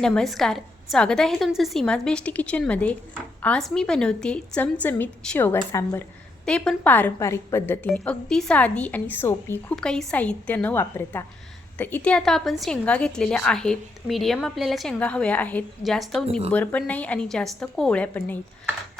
नमस्कार स्वागत आहे तुमचं सीमाज बेस्टी किचनमध्ये. आज मी बनवते चमचमीत शेवगा सांबर. ते पण पारंपरिक पद्धतीने अगदी साधी आणि सोपी खूप काही साहित्य न वापरता. तर इथे आता आपण शेंगा घेतलेल्या आहेत. मीडियम आपल्याला शेंगा हव्या आहेत. जास्त निब्बर पण नाही आणि जास्त कोवळ्या पण नाहीत.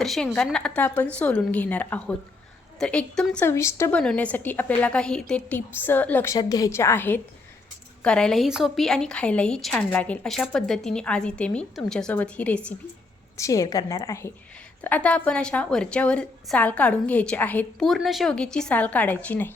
तर शेंगांना आता आपण सोलून घेणार आहोत. तर एकदम चविष्ट बनवण्यासाठी आपल्याला काही ते टिप्स लक्षात घ्यायच्या आहेत. करायलाही सोपी आणि खायलाही छान लागेल. अशा पद्धतीने आज इथे मी तुमच्यासोबत ही रेसिपी शेअर करणार आहे. तर आता आपण अशा वरच्यावर साल काढून घ्यायचे आहेत. पूर्ण शेवग्याची साल काढायची नाही.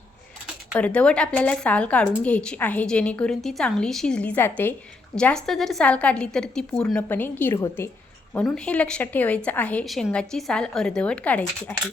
अर्धवट आपल्याला साल काढून घ्यायची आहे. जेणेकरून ती चांगली शिजली जाते. जास्त जर साल काढली तर ती पूर्णपणे गिर होते. म्हणून हे लक्षात ठेवायचं आहे शेंगाची साल अर्धवट काढायची आहे.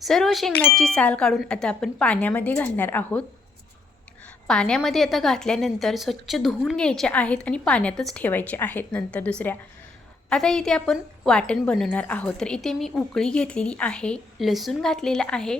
सर्व शेंगाची साल काढून आता आपण पाण्यामध्ये घालणार आहोत. पाण्यामध्ये आता घातल्यानंतर स्वच्छ धुवून घ्यायचे आहेत आणि पाण्यातच ठेवायचे आहेत नंतर दुसऱ्या. आता इथे आपण वाटण बनवणार आहोत. तर इथे मी उकळी घेतलेली आहे लसूण घातलेला आहे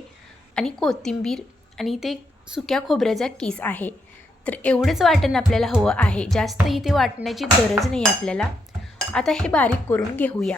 आणि कोथिंबीर आणि इथे सुक्या खोबऱ्याचा किस आहे. तर एवढंच वाटण आपल्याला हवं आहे. जास्त इथे वाटण्याची गरज नाही आपल्याला. आता हे बारीक करून घेऊया.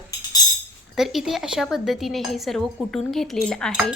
तर इथे अशा पद्धतीने हे सर्व कुटून घेतलेलं आहे.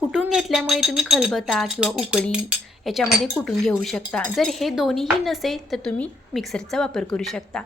कुटून घेतल्यामुळे तुम्ही खलबता किंवा उकळी याच्यामध्ये कुटून घेऊ शकता. जर हे दोन्हीही नसेल तर तुम्ही मिक्सरचा वापर करू शकता.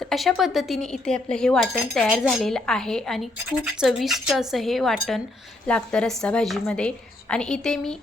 तर अशा पद्धतीने इथे आपलं हे वाटण तयार झालेलं आहे आणि खूप चविष्ट असं हे वाटण लागतं रस्सा भाजीमध्ये. आणि इथे मी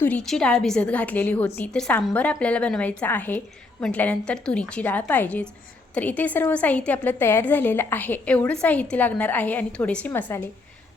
तुरीची डाळ भिजत घातलेली होती. तर सांबर आपल्याला बनवायचं आहे. म्हटल्यानंतर तुरीची डाळ पाहिजेच. तर इथे सर्व साहित्य आपलं तयार झालेलं आहे. एवढं साहित्य लागणार आहे आणि थोडेसे मसाले.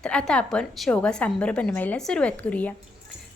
तर आता आपण शेवगा सांबर बनवायला सुरुवात करूया.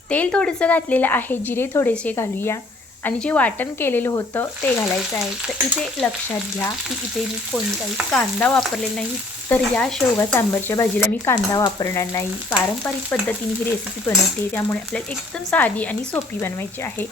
तेल थोडंसं घातलेलं आहे जिरे थोडेसे घालूया. आणि जे वाटण केलेलं होतं ते घालायचं आहे. तर इथे लक्षात घ्या की इथे मी कोणताही कांदा वापरलेला नाही. तर या शेवगा सांबरच्या भाजीला मी कांदा वापरणार नाही. पारंपरिक पद्धतीने ही रेसिपी बनवते. त्यामुळे आपल्याला एकदम साधी आणि सोपी बनवायची आहे.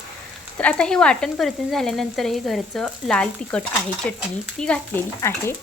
तर आता हे वाटण परतून झाल्यानंतर हे घरचं लाल तिखट आहे चटणी ती घातलेली आहे.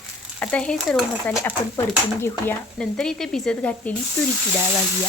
आता हे सर्व मसाले आपण परतून घेऊया. नंतर इथे भिजत घातलेली तुरीची डाळ घालूया.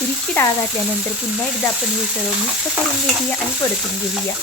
तुरीची डाळ घातल्यानंतर पुन्हा एकदा आपण हे सर्व मिक्स करून घेऊया आणि परतून घेऊया.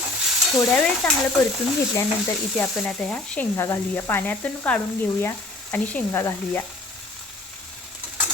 थोड्या वेळ चांगलं परतून घेतल्यानंतर इथे आपण आता ह्या शेंगा घालूया. पाण्यातून काढून घेऊया आणि शेंगा घालूया.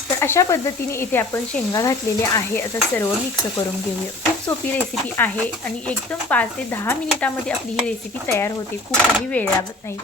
तर अशा पद्धतीने इथे आपण शेंगा घातलेले आहे. आता सर्व मिक्स करून घेऊया. खूप सोपी रेसिपी आहे आणि एकदम पाच ते दहा मिनिटामध्ये आपली ही रेसिपी तयार होते. खूप काही वेळ लागत नाही.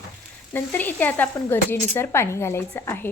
नंतर इथे आता आपण गरजेनुसार पाणी घालायचं आहे.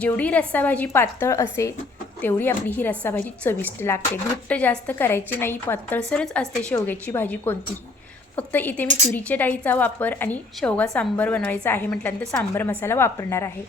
जेवढी रस्साभाजी पातळ असेल तेवढी आपली ही रस्साभाजी चविष्ट लागते. घट्ट जास्त करायची नाही पातळसरच असते शेवग्याची भाजी कोणतीही फक्त इथे मी तुरीच्या डाळीचा वापर आणि शेवगा सांबर बनवायचा आहे म्हटल्यानंतर सांबर मसाला वापरणार आहे.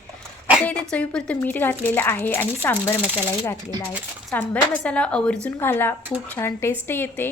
आता इथे चवीपुरतं मीठ घातलेलं आहे आणि सांबर मसालाही घातलेला आहे. सांबर मसाला आवर्जून घाला खूप छान टेस्ट येते.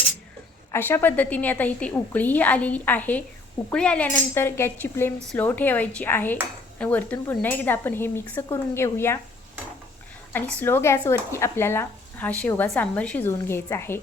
अशा पद्धतीने आता इथे उकळीही आलेली आहे. उकळी आल्यानंतर गॅसची फ्लेम स्लो ठेवायची आहे. आणि वरतून पुन्हा एकदा आपण हे मिक्स करून घेऊया. आणि स्लो गॅसवरती आपल्याला हा शेवगा सांबर शिजवून घ्यायचा आहे.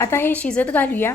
आता हे शिजत घालूया.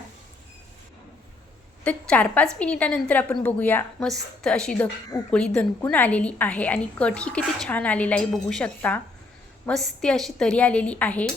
तर चार पाच मिनिटानंतर आपण बघूया मस्त अशी द उकळी दणकून आलेली आहे आणि कटही किती छान आलेला आहे बघू शकता. मस्त अशी तरी आलेली आहे.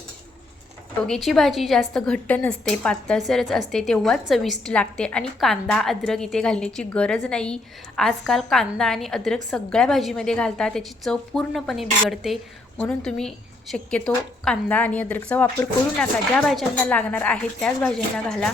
शेवग्याची भाजी जास्त घट्ट नसते पातळसरच असते तेव्हाच चविष्ट लागते आणि कांदा अद्रक इथे घालण्याची गरज नाही. आजकाल कांदा आणि अद्रक सगळ्या भाजीमध्ये घालता त्याची चव पूर्णपणे बिघडते. म्हणून तुम्ही शक्यतो कांदा आणि अद्रकचा वापर करू नका. ज्या भाज्यांना लागणार आहे त्याच भाज्यांना घाला.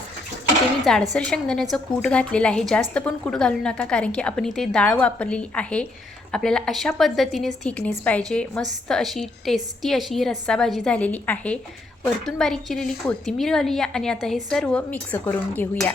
इथे मी जाडसर शेंगदाण्याचं कूट घातलेलं आहे. जास्त पण कूट घालू नका कारण की आपण इथे डाळ वापरलेली आहे. आपल्याला अशा पद्धतीनेच थिकनेस पाहिजे मस्त अशी टेस्टी अशी ही रस्सा भाजी झालेली आहे. वरतून बारीक चिरलेली कोथिंबीर घालूया आणि आता हे सर्व मिक्स करून घेऊया.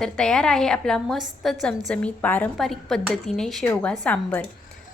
तर तयार आहे आपला मस्त चमचमीत पारंपरिक पद्धतीने शेवगा सांबर.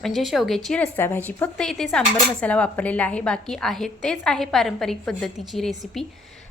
म्हणजे शेवग्याची रस्सा भाजी फक्त इथे सांबर मसाला वापरलेला आहे बाकी आहे तेच आहे पारंपरिक पद्धतीची रेसिपी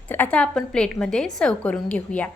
तर आता आपण प्लेटमध्ये सर्व करून घेऊया.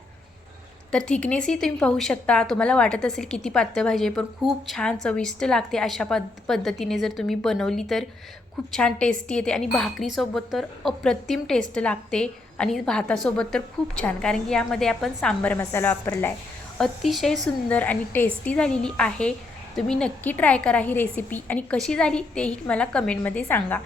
तर थिकनेसही तुम्ही पाहू शकता. तुम्हाला वाटत असेल किती पातळ भाजी आहे पण खूप छान चविष्ट लागते अशा पद पद्धतीने जर तुम्ही बनवली तर खूप छान टेस्टी येते आणि भाकरीसोबत तर अप्रतिम टेस्ट लागते आणि भातासोबत तर खूप छान कारण की यामध्ये आपण सांबर मसाला वापरला आहे अतिशय सुंदर आणि टेस्टी झालेली आहे. तुम्ही नक्की ट्राय करा ही रेसिपी आणि कशी झाली तेही मला कमेंटमध्ये सांगा.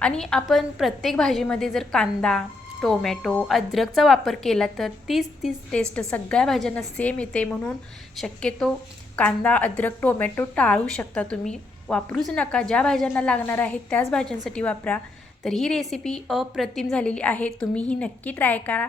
आणि आपण प्रत्येक भाजीमध्ये जर कांदा टोमॅटो अद्रकचा वापर केला तर तीच तीच टेस्ट सगळ्या भाज्यांना सेम येते म्हणून शक्यतो कांदा अद्रक टोमॅटो टाळू शकता तुम्ही. वापरूच नका. ज्या भाज्यांना लागणार आहेत त्याच भाज्यांसाठी वापरा. तर ही रेसिपी अप्रतिम झालेली आहे. तुम्ही ही नक्की ट्राय करा.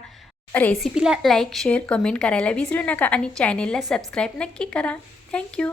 रेसिपीला लाईक शेअर कमेंट करायला विसरू नका आणि चॅनेलला सबस्क्राईब नक्की करा. थँक्यू